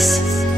us.